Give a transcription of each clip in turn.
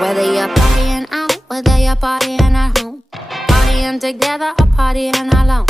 Whether you're partying out, whether you're partying at home, partying together or partying alone.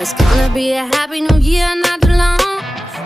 It's gonna be a happy new year, not too long.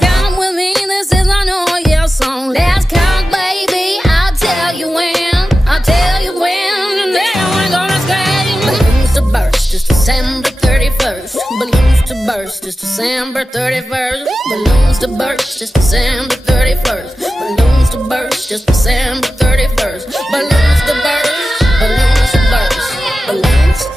Come with me, this is our new year song. Let's count, baby. I'll tell you when. I'll tell you when, and then we're gonna scream. Balloons to burst, it's December 31st. Balloons to burst, it's December 31st. Balloons to burst, it's December 31st. Balloons to burst, it's December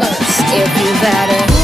If you've had a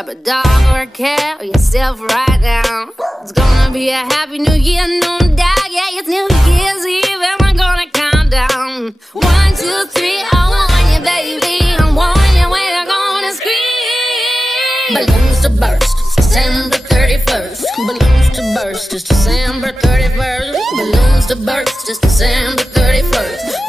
Grab a dog or a cat or yourself right now. It's gonna be a happy new year, no doubt. Yeah, it's New Year's Eve and we're gonna count down. One, two, three, I want you, baby. I want you, we're gonna scream. Balloons to burst, December 31st. Balloons to burst, it's December 31st. Balloons to burst, it's December 31st.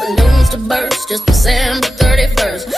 Balloons to burst, it's December 31st.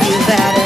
Burst. If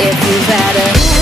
if you've had a